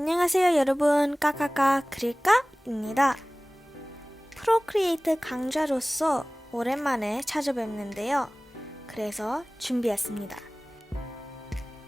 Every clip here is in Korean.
안녕하세요 여러분 까까까 그릴까입니다. 프로크리에이트 강좌로서 오랜만에 찾아뵙는데요. 그래서 준비했습니다.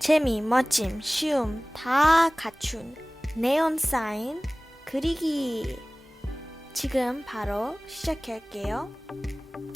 재미, 멋짐, 쉬움 다 갖춘 네온 사인 그리기 지금 바로 시작할게요.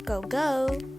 Go!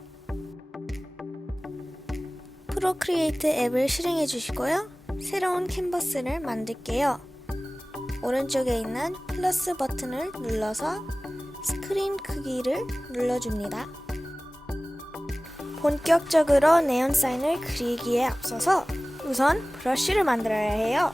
프로크리에이트 앱을 실행해 주시고요. 새로운 캔버스를 만들게요. 오른쪽에 있는 플러스 버튼을 눌러서 스크린 크기를 눌러줍니다. 본격적으로 네온 사인을 그리기에 앞서서 우선 브러쉬를 만들어야 해요.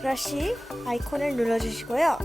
브러쉬 아이콘을 눌러주시고요.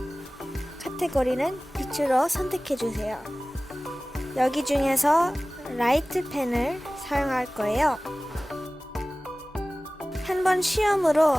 카테고리는 빛으로 선택해주세요. 여기 중에서 라이트 펜을 사용할 거예요. 한번 시험으로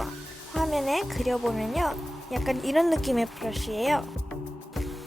화면에 그려보면요. 약간 이런 느낌의 브러쉬예요.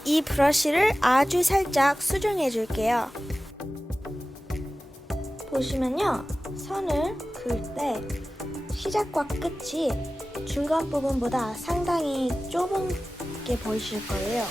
이 브러쉬를 아주 살짝 수정해 줄게요. 보시면요. 선을 그을 때 시작과 끝이 중간 부분보다 상당히 좁은 게 보이실 거예요.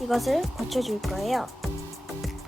이것을 고쳐줄 거예요.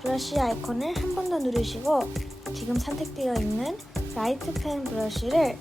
브러쉬 아이콘을 한 번 더 누르시고 지금 선택되어 있는 라이트 펜 브러쉬를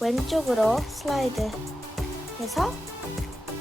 왼쪽으로 슬라이드 해서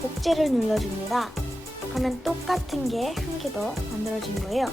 복제를 눌러줍니다. 그러면 똑같은 게 한 개 더 만들어진 거예요.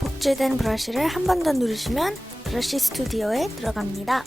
복제된 브러쉬를 한 번 더 누르시면 브러쉬 스튜디오에 들어갑니다.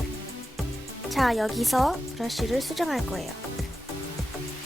자, 여기서 브러쉬를 수정할 거예요.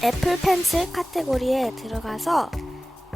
애플 펜슬 카테고리에 들어가서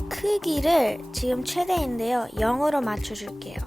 크기를 지금 최대인데요. 0으로 맞춰줄게요.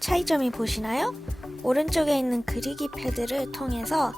차이점이 보시나요? 오른쪽에 있는 그리기 패드를 통해서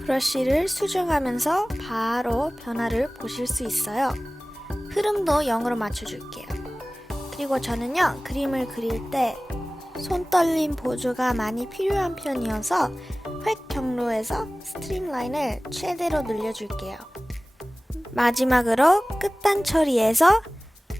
브러쉬를 수정하면서 바로 변화를 보실 수 있어요. 흐름도 0으로 맞춰줄게요. 그리고 저는요, 그림을 그릴 때 손떨림 보조가 많이 필요한 편이어서 획 경로에서 스트림 라인을 최대로 늘려줄게요. 마지막으로 끝단 처리에서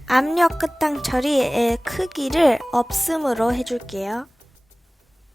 압력 끝단 처리의 크기를 없음으로 해줄게요.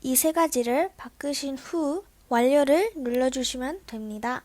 이 세 가지를 바꾸신 후 완료를 눌러주시면 됩니다.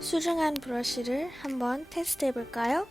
수정한 브러쉬를 한번 테스트 해볼까요?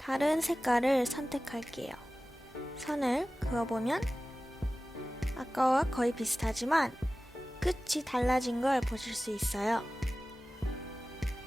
다른 색깔을 선택할게요. 선을 그어보면 아까와 거의 비슷하지만 끝이 달라진 걸 보실 수 있어요.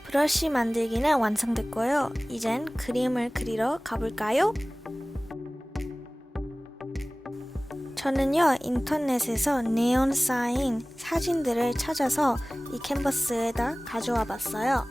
브러쉬 만들기는 완성됐고요. 이젠 그림을 그리러 가볼까요? 저는요 인터넷에서 네온 사인 사진들을 찾아서 이 캔버스에다 가져와 봤어요.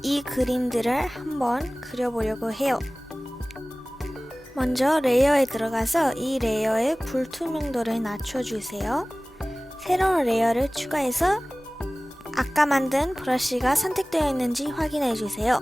이 그림들을 한번 그려보려고 해요. 먼저 레이어에 들어가서 이 레이어의 불투명도를 낮춰주세요. 새로운 레이어를 추가해서 아까 만든 브러쉬가 선택되어 있는지 확인해 주세요.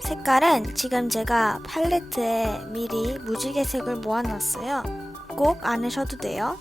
색깔은 지금 제가 팔레트에 미리 무지개색을 모아놨어요. 꼭 안 하셔도 돼요.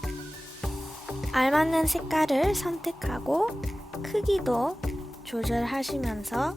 알맞는 색깔을 선택하고 크기도 조절하시면서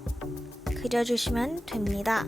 그려주시면 됩니다.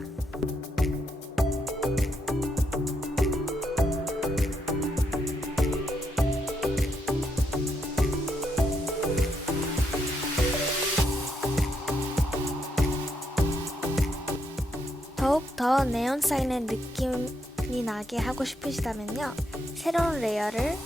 더욱 더 네온 사인의 느낌 이 나게 하고 싶으시다면요. 새로운 레이어를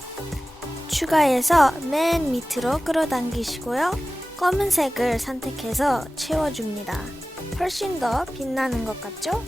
추가해서 맨 밑으로 끌어당기시고요. 검은색을 선택해서 채워줍니다. 훨씬 더 빛나는 것 같죠?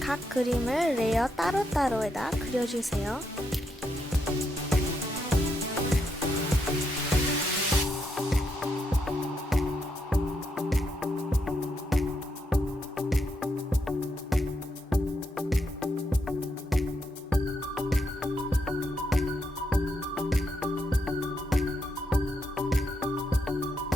각 그림을 레이어 따로따로에다 그려주세요.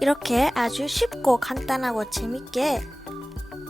이렇게 아주 쉽고 간단하고 재밌게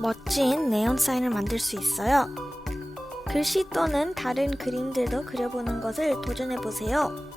멋진 네온 사인을 만들 수 있어요. 글씨 또는 다른 그림들도 그려보는 것을 도전해보세요.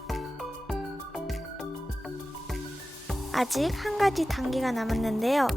아직 한 가지 단계가 남았는데요.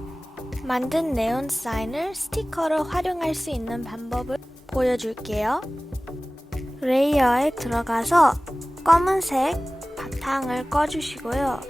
만든 네온 사인을 스티커로 활용할 수 있는 방법을 보여줄게요. 레이어에 들어가서 검은색 바탕을 꺼주시고요.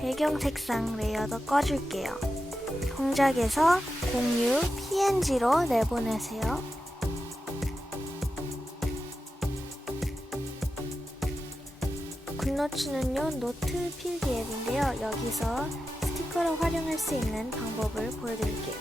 배경 색상 레이어도 꺼줄게요. 동작에서 공유 PNG로 내보내세요. 굿노츠는요 노트 필기 앱인데요. 여기서 스티커를 활용할 수 있는 방법을 보여드릴게요.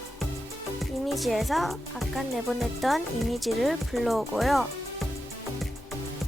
이미지에서 아까 내보냈던 이미지를 불러오고요.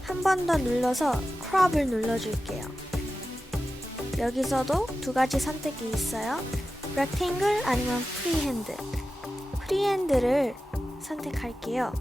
한 번 더 눌러서 크롭을 눌러줄게요. 여기서도 두 가지 선택이 있어요. rectangle 아니면 freehand. freehand를 선택할게요.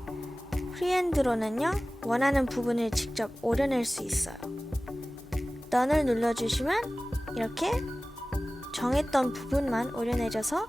freehand로는요, 원하는 부분을 직접 오려낼 수 있어요. 넌을 눌러주시면 이렇게 정했던 부분만 오려내져서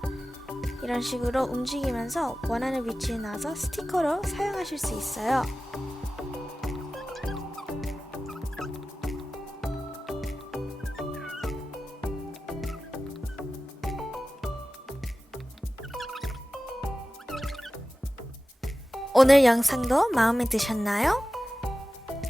이런 식으로 움직이면서 원하는 위치에 놔서 스티커로 사용하실 수 있어요. 오늘 영상도 마음에 드셨나요?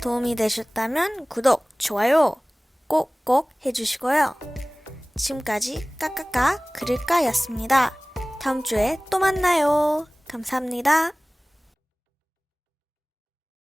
도움이 되셨다면 구독, 좋아요 꼭꼭 해주시고요. 지금까지 까까까 그릴까였습니다. 다음 주에 또 만나요. 감사합니다.